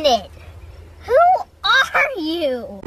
minute. Who are you?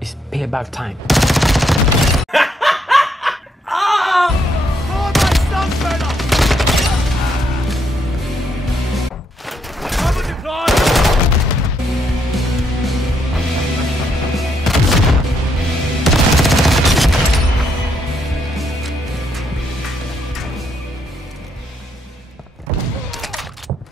It's payback time.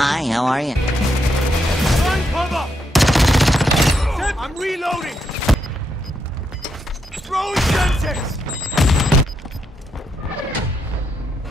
Hi, how are you? Run cover! I'm reloading! Throwing Semtex!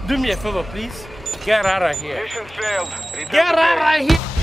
Do me a favor, please. Get out of here. Mission failed. Get out of here!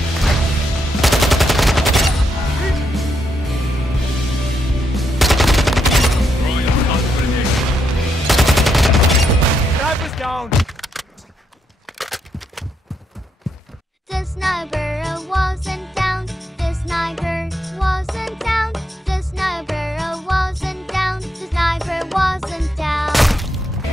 snowbird.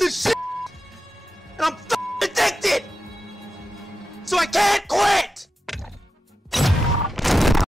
the shit.